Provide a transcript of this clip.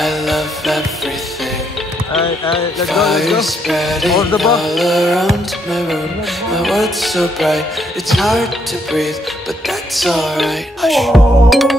I love everything. I, hey, let's go, Fire let's go. spreading all around my room. My world's so bright, it's hard to breathe, but that's alright.